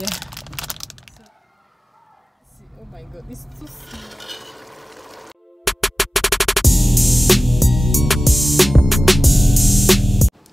Yeah. So, oh my god, it's too small.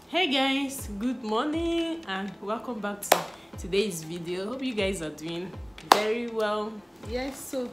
Hey guys, good morning and welcome back to today's video. Hope you guys are doing very well. Yes, so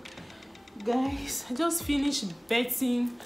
guys, I just finished betting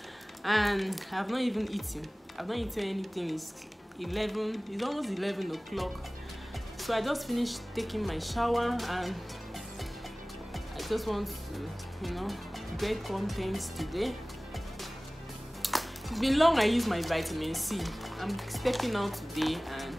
and I've not even eaten. I've not eaten anything. It's 11, it's almost 11 o'clock. So I just finished taking my shower and I just want to, you know, get content today. It's been long I use my vitamin C. I'm stepping out today and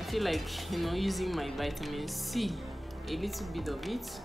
I feel like, you know, using my vitamin C, a little bit of it.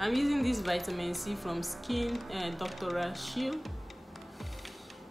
I'm using this vitamin C from Skin uh, Dr. Shield.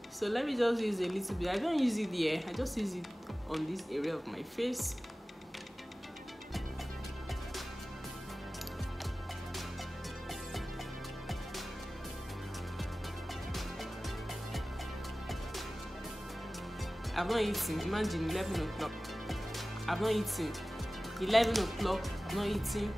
So let me just use a little bit. I don't use it here. I just use it on this area of my face. I've not eaten. Imagine 11 o'clock. I've not eaten. 11 o'clock. I've not eaten.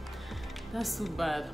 That's too bad.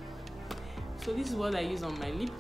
So this is what I use on my lip.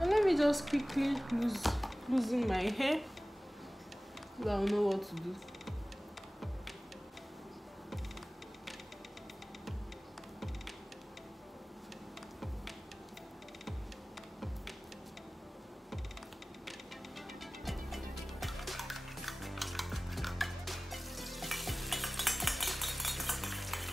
And let me just quickly lose loosen my hair. So I'll know what to do.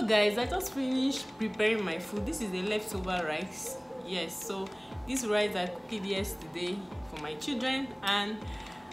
So guys. I just finished preparing my food. This is the leftover rice. Yes so this rice i cooked yesterday for my children and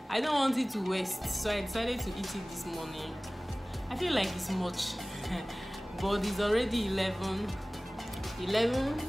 i don't want it to waste so i decided to eat it this morning. I feel like it's much but it's already 11 11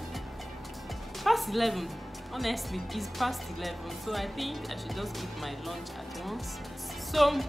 past 11 honestly it's past 11 so i think i should just eat my lunch at once. So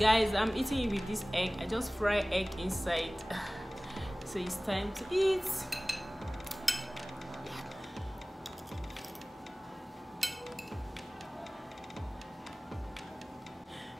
guys i'm eating it with this egg. I just fry egg inside so it's time to eat.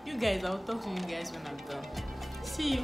You guys i'll talk to you guys when i'm done. See you.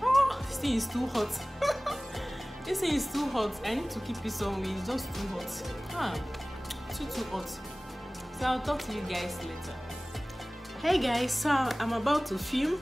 Oh this thing is too hot. This thing is too hot. I need to keep it somewhere. It's just too hot. Ah too too hot. So i'll talk to you guys later. Hey guys so i'm about to film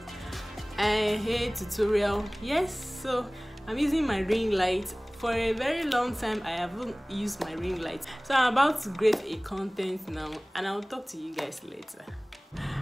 a hair tutorial. Yes so i'm using my ring light. For a very long time i haven't used my ring light. So i'm about to create a content now and i'll talk to you guys later.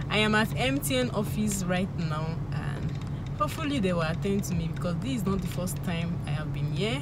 I am at mtn office right now and hopefully they will attend to me because this is not the first time i have been here.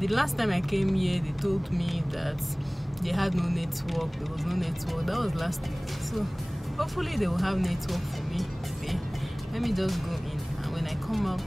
The last time i came here they told me that they had no network. There was no network. That was last week. So hopefully they will have network for me today. Let me just go in and when i come out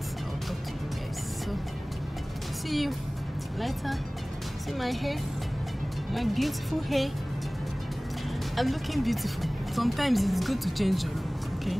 see you later. See my hair. My beautiful hair. I'm looking beautiful. Sometimes it's good to change your look okay?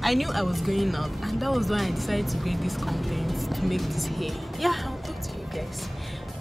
I knew i was going out and that was why i decided to create this content to make this hair. Yeah i'll talk to you guys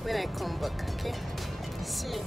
when i come back okay? See you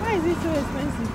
why is it so expensive?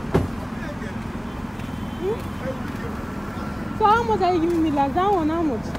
Hmm? so how much are you giving me? Like that one how much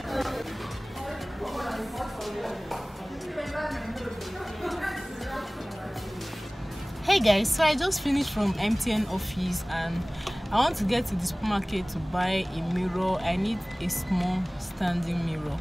hey guys so i just finished from mtn office and i want to get to the supermarket to buy a mirror. I need a small standing mirror.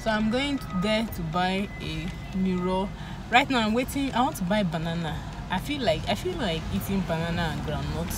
So i'm going there to buy a mirror. Right now i'm waiting i want to buy banana. I feel like i feel like eating banana and groundnut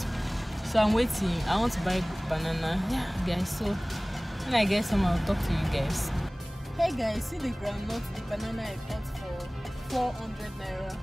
so i'm waiting i want to buy banana. Yeah guys so when i get some i'll talk to you guys. Hey guys see the groundnut the banana i bought for 400 naira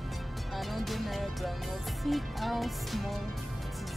100 naira groundnut see how small it is.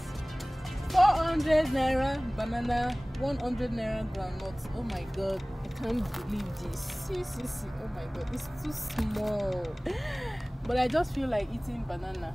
400 naira banana 100 naira groundnut. Oh my god i can't believe this. See see see. Oh my god it's too small. But i just feel like eating banana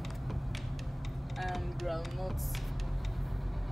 and groundnuts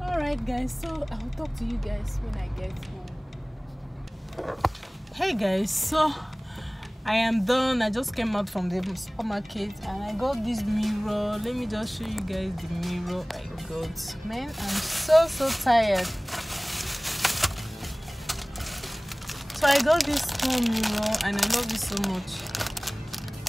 all right guys so i'll talk to you guys when i get home. Hey guys so i am done. I just came out from the supermarket and i got this mirror. Let me just show you guys the mirror i got. Man i'm so so tired. So i got this small mirror and i love it so much.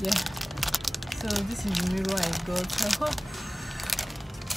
Yeah. So this is the mirror i got. I hope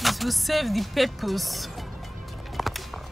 this will save the purpose.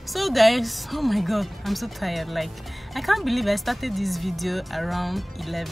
So guys oh my god i'm so tired like i can't believe i started this video around 11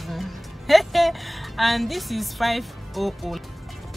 and this is 500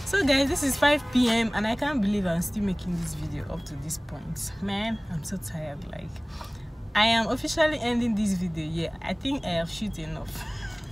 so guys this is 5 p.m and i can't believe i'm still making this video up to this point. Man i'm so tired like i am officially ending this video. Yeah i think i have shoot enough.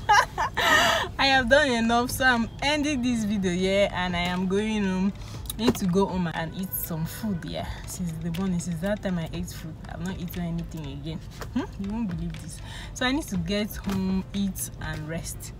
I have done enough so i'm ending this video yeah and i am going home need to go home and eat some food yeah. Since the morning since that time i ate food i've not eaten anything again. Hmm? you won't believe this. So i need to get home eat and rest.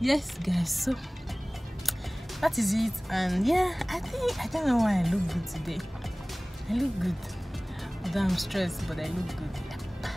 Yes guys so that is it. And yeah i think i don't know why i look good today. I look good. Although i'm stressed but i look good. Yeah.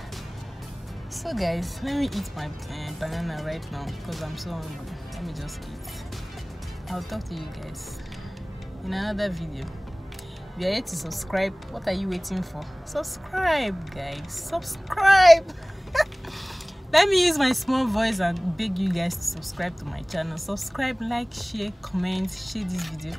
so guys let me eat my uh, banana right now because i'm so hungry. Let me just eat. I'll talk to you guys in another video. If you are yet to subscribe what are you waiting for? Subscribe guys. Subscribe. Let me use my small voice and beg you guys to subscribe to my channel. Subscribe like share comment share this video.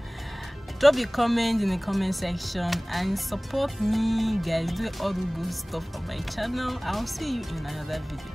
Drop a comment in the comment section and support me guys. Do all the good stuff on my channel. I'll see you in another video.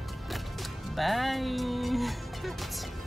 Bye.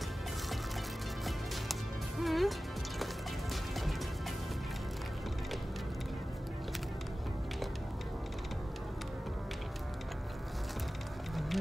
Hmm.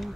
Hey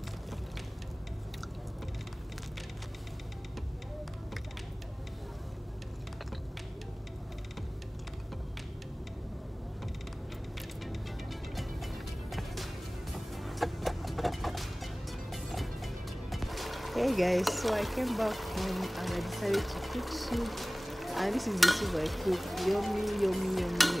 guys so i came back home and i decided to cook soup and this is the soup i cook. Yummy yummy yummy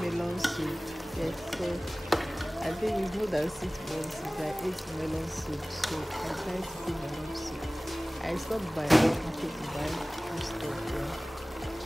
melon soup. Yes so i think you know that six months since i ate melon soup. So i tried to cook melon soup. I stopped by the market to buy food stuff there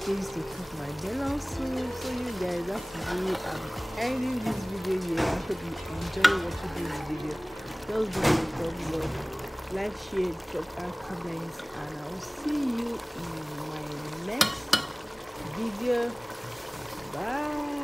things to cook my melon soup. So you guys that's it. I'm ending this video here. I hope you enjoy watching this video. Just give me a thumbs up like share drop our comments and i'll see you in my next video. Bye